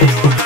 you.